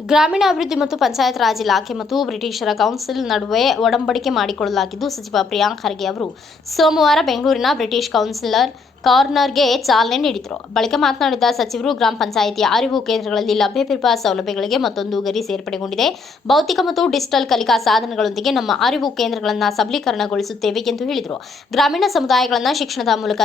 ಗ್ರಾಮೀಣಾಭಿವೃದ್ಧಿ ಮತ್ತು ಪಂಚಾಯತ್ ರಾಜ್ ಇಲಾಖೆ ಮತ್ತು ಬ್ರಿಟಿಷರ ಕೌನ್ಸಿಲ್ ನಡುವೆ ಒಡಂಬಡಿಕೆ ಮಾಡಿಕೊಳ್ಳಲಾಗಿದ್ದು, ಸಚಿವ ಪ್ರಿಯಾಂಕ್ ಖರ್ಗೆ ಅವರು ಸೋಮವಾರ ಬೆಂಗಳೂರಿನ ಬ್ರಿಟಿಷ್ ಕೌನ್ಸಿಲರ್ ಕಾರ್ನರ್ಗೆ ಚಾಲನೆ ನೀಡಿದರು. ಬಳಿಕ ಮಾತನಾಡಿದ ಸಚಿವರು, ಗ್ರಾಮ ಪಂಚಾಯಿತಿಯ ಅರಿವು ಕೇಂದ್ರಗಳಲ್ಲಿ ಲಭ್ಯವಿರುವ ಸೌಲಭ್ಯಗಳಿಗೆ ಮತ್ತೊಂದು ಗರಿ ಸೇರ್ಪಡೆಗೊಂಡಿದೆ. ಭೌತಿಕ ಮತ್ತು ಡಿಜಿಟಲ್ ಕಲಿಕಾ ಸಾಧನಗಳೊಂದಿಗೆ ನಮ್ಮ ಅರಿವು ಕೇಂದ್ರಗಳನ್ನು ಸಬಲೀಕರಣಗೊಳಿಸುತ್ತೇವೆ ಎಂದು ಹೇಳಿದರು. ಗ್ರಾಮೀಣ ಸಮುದಾಯಗಳನ್ನು ಶಿಕ್ಷಣದ ಮೂಲಕ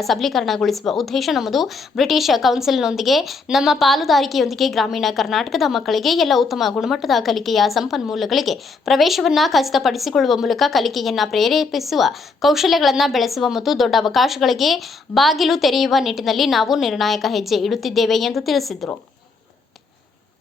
ಸಬಲೀಕರಣಗೊಳಿಸುವ ಉದ್ದೇಶ ನಮ್ಮದು. ಬ್ರಿಟಿಷ್ ಕೌನ್ಸಿಲ್ನೊಂದಿಗೆ, ನಮ್ಮ ಪಾಲುದಾರಿಕೆಯೊಂದಿಗೆ ಗ್ರಾಮೀಣ ಕರ್ನಾಟಕದ ಮಕ್ಕಳಿಗೆ ಎಲ್ಲ ಉತ್ತಮ ಗುಣಮಟ್ಟದ ಕಲಿಕೆಯ ಸಂಪನ್ಮೂಲಗಳಿಗೆ ಪ್ರವೇಶವನ್ನು ಖಚಿತಪಡಿಸಿಕೊಳ್ಳುವ ಮೂಲಕ ಕಲಿಕೆಯನ್ನು ಪ್ರೇರೇಪಿಸುವ ಕೌಶಲ್ಯಗಳನ್ನು ಬೆಳೆಸುವ ಮತ್ತು ದೊಡ್ಡ ಅವಕಾಶಗಳಿಗೆ ಬಾಗಿಲು ತೆರೆಯುವ ನಿಟ್ಟಿನಲ್ಲಿ ನಾವು ನಿರ್ಣಾಯಕ ಹೆಜ್ಜೆ ಇಡುತ್ತಿದ್ದೇವೆ ಎಂದು ತಿಳಿಸಿದರು.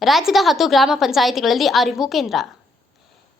ರಾಜ್ಯದ ಹತ್ತು ಗ್ರಾಮ ಪಂಚಾಯಿತಿಗಳಲ್ಲಿ ಅರಿವು ಕೇಂದ್ರ.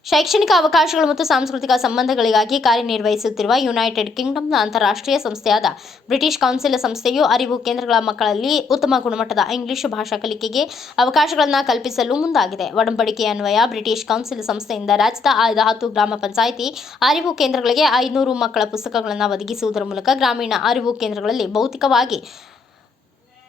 ಶೈಕ್ಷಣಿಕ ಅವಕಾಶಗಳು ಮತ್ತು ಸಾಂಸ್ಕೃತಿಕ ಸಂಬಂಧಗಳಿಗಾಗಿ ಕಾರ್ಯನಿರ್ವಹಿಸುತ್ತಿರುವ ಯುನೈಟೆಡ್ ಕಿಂಗ್ಡಮ್ನ ಅಂತಾರಾಷ್ಟ್ರೀಯ ಸಂಸ್ಥೆಯಾದ ಬ್ರಿಟಿಷ್ ಕೌನ್ಸಿಲ್ ಸಂಸ್ಥೆಯು ಅರಿವು ಕೇಂದ್ರಗಳ ಮಕ್ಕಳಲ್ಲಿ ಉತ್ತಮ ಗುಣಮಟ್ಟದ ಇಂಗ್ಲಿಷ್ ಭಾಷಾ ಕಲಿಕೆಗೆ ಅವಕಾಶಗಳನ್ನು ಕಲ್ಪಿಸಲು ಮುಂದಾಗಿದೆ. ಒಡಂಬಡಿಕೆ ಅನ್ವಯ ಬ್ರಿಟಿಷ್ ಕೌನ್ಸಿಲ್ ಸಂಸ್ಥೆಯಿಂದ ರಾಜ್ಯದ ಆಯ್ದ ಹತ್ತು ಗ್ರಾಮ ಪಂಚಾಯಿತಿ ಅರಿವು ಕೇಂದ್ರಗಳಿಗೆ ಐನೂರು ಮಕ್ಕಳ ಪುಸ್ತಕಗಳನ್ನು ಒದಗಿಸುವುದರ ಮೂಲಕ ಗ್ರಾಮೀಣ ಅರಿವು ಕೇಂದ್ರಗಳಲ್ಲಿ ಭೌತಿಕವಾಗಿ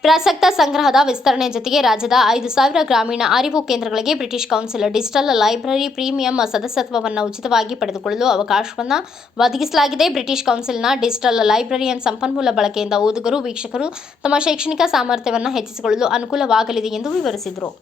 ಪ್ರಸಕ್ತ ಸಂಗ್ರಹದ ವಿಸ್ತರಣೆ ಜೊತೆಗೆ ರಾಜ್ಯದ ಐದು ಸಾವಿರ ಗ್ರಾಮೀಣ ಅರಿವು ಕೇಂದ್ರಗಳಿಗೆ British Council digital library premium ಸದಸ್ಯತ್ವವನ್ನು ಉಚಿತವಾಗಿ ಪಡೆದುಕೊಳ್ಳಲು ಅವಕಾಶವನ್ನು ಒದಗಿಸಲಾಗಿದೆ. ಬ್ರಿಟಿಷ್ ಕೌನ್ಸಿಲ್ನ ಡಿಜಿಟಲ್ ಲೈಬ್ರರಿಯನ್ ಸಂಪನ್ಮೂಲ ಬಳಕೆಯಿಂದ ಓದುಗರು, ವೀಕ್ಷಕರು ತಮ್ಮ ಶೈಕ್ಷಣಿಕ ಸಾಮರ್ಥ್ಯವನ್ನು ಹೆಚ್ಚಿಸಿಕೊಳ್ಳಲು ಅನುಕೂಲವಾಗಲಿದೆ ಎಂದು ವಿವರಿಸಿದರು.